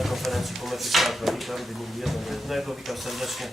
na konferencji po meczu Start Witam, wyniki 1 do 1. Witam serdecznie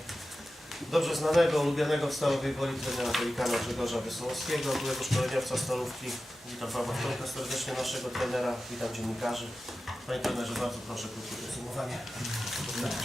dobrze znanego, ulubionego w stalowej woli trenera Pelikana Grzegorza Wesołowskiego, byłego szkoleniowca stalówki. Witam Pawła serdecznie, naszego trenera. Witam dziennikarzy. Panie trenerze, bardzo proszę krótkie podsumowanie.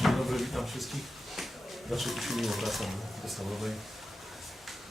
Dzień dobry, witam wszystkich. Znaczy, tu miło wracam do stalowej.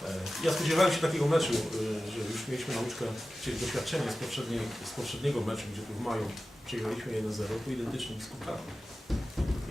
E, Ja spodziewałem się takiego meczu, e, że już mieliśmy nauczkę, czyli doświadczenie z, poprzedniej, z poprzedniego meczu, gdzie tu w maju przegraliśmy 1-0, tu identycznym skutkami.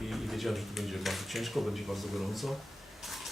I, I wiedziałem, że tu będzie bardzo ciężko, będzie bardzo gorąco.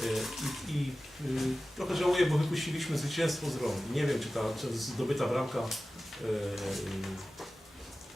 E, I, i trochę żałuję, bo wypuściliśmy zwycięstwo z rąk. Nie wiem, czy ta czy zdobyta bramka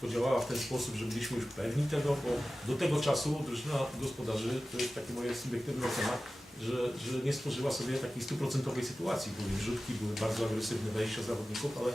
podziałała w ten sposób, że byliśmy już pewni tego, bo do tego czasu drużyna gospodarzy, to jest takie moje subiektywne ocena, że, że nie stworzyła sobie takiej stuprocentowej sytuacji. Były wrzutki, były bardzo agresywne wejścia zawodników, ale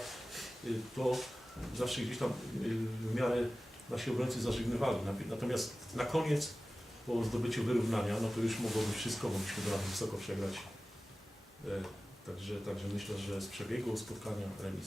y, to zawsze gdzieś tam y, w miarę nasi obrońcy zażegnywali. Na- Natomiast na koniec, po zdobyciu wyrównania, no to już mogło być wszystko, mogliśmy bardzo wysoko przegrać. E, Także, także myślę, że z przebiegu spotkania remis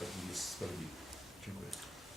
taki jest sprawiedliwy. Dziękuję.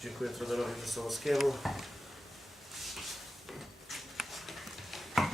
Dziękuję trenerowi Wesołowskiemu.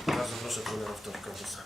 Bardzo proszę trenera Wtorka. Wosa.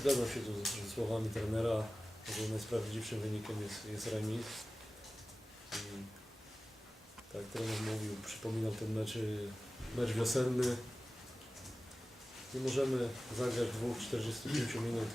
Zgadzam się tu z słowami trenera, że najsprawiedliwszym wynikiem jest, jest remis. I tak trener mówił, przypominał ten mecz, y, mecz wiosenny. Nie możemy zagrać dwóch 45 minut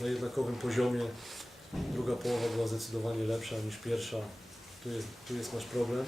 na jednakowym poziomie. Druga połowa była zdecydowanie lepsza niż pierwsza. Tu jest, tu jest nasz problem.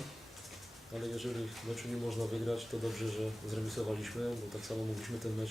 Ale jeżeli meczu nie można wygrać, to dobrze, że zremisowaliśmy, bo tak samo mogliśmy ten mecz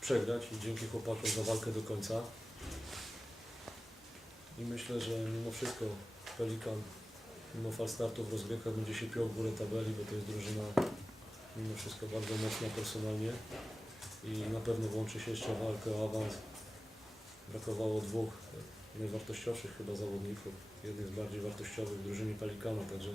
przegrać i dzięki chłopakom za walkę do końca. I myślę, że mimo wszystko Pelikan, mimo fal startu w rozgrywkach będzie się piął w górę tabeli, bo to jest drużyna mimo wszystko bardzo mocna personalnie i na pewno włączy się jeszcze walkę o awans. Brakowało dwóch najwartościowszych chyba zawodników, jednych z bardziej wartościowych w drużynie Pelikana, także,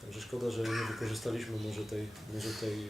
także szkoda, że nie wykorzystaliśmy może tej, może tej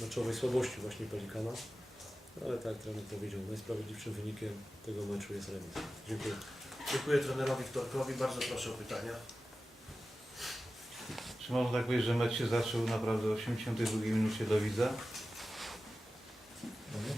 meczowej słabości właśnie Pelikana. Ale tak jak trener powiedział, najsprawiedliwszym wynikiem tego meczu jest remis. Dziękuję. Dziękuję trenerowi Wtorkowi. Bardzo proszę o pytania. Czy można tak powiedzieć, że mecz się zaczął naprawdę w 82 minucie do widza?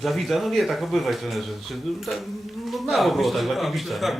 Dla widza? No nie, tak obywaj trenerze. Czy, no, tak, no, mało było tak, tak, tak,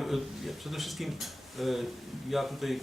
ja przede wszystkim y, ja tutaj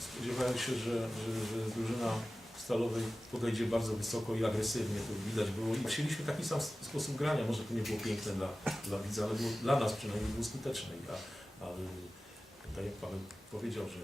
spodziewałem się, że, że, że drużyna stalowej podejdzie bardzo wysoko i agresywnie, to widać było i chcieliśmy taki sam sposób grania, może to nie było piękne dla, dla widza, ale było, dla nas przynajmniej było skuteczne. I, a, a, y, tak jak Paweł powiedział, że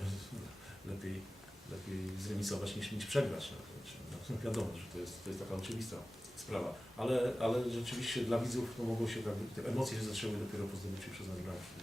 lepiej, lepiej zremisować niż, niż przegrać. No, znaczy, no, wiadomo, że to jest, to jest taka oczywista sprawa, ale, ale rzeczywiście dla widzów to mogło się, tak, te emocje się zaczęły dopiero po zdobyciu przez nas bramki.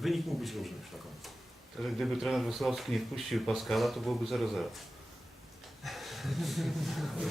Wynik mógł być różny już na koniec. Także gdyby trener Wesołowski nie wpuścił Pascala, to byłoby 0-0.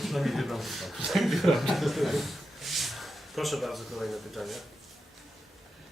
Przynajmniej tak. Proszę bardzo, kolejne pytanie.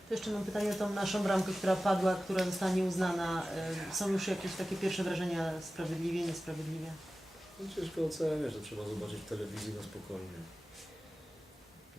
To jeszcze mam pytanie o tą naszą bramkę, która padła, która zostanie uznana. Y, Są już jakieś takie pierwsze wrażenia sprawiedliwie, niesprawiedliwie? No, ciężko oceniać, że trzeba zobaczyć w telewizji na spokojnie.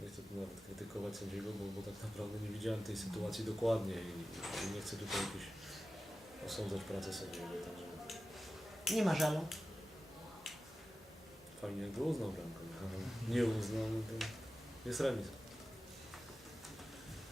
Nie chcę tu nawet krytykować sędziego, bo, bo tak naprawdę nie widziałem tej sytuacji dokładnie i, i nie chcę tutaj jakiś osądzać pracę sędziego. Także Nie ma żalu. fajnie jakby uznał bramkę. a Nie uznał, no to jest remis.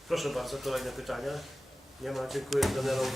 Proszę bardzo, kolejne pytania. Nie ma. Dziękuję trenerom